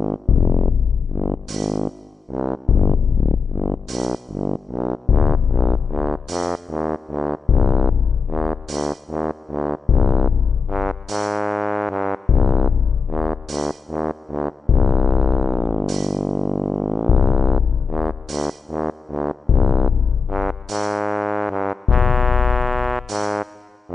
Mm-hmm.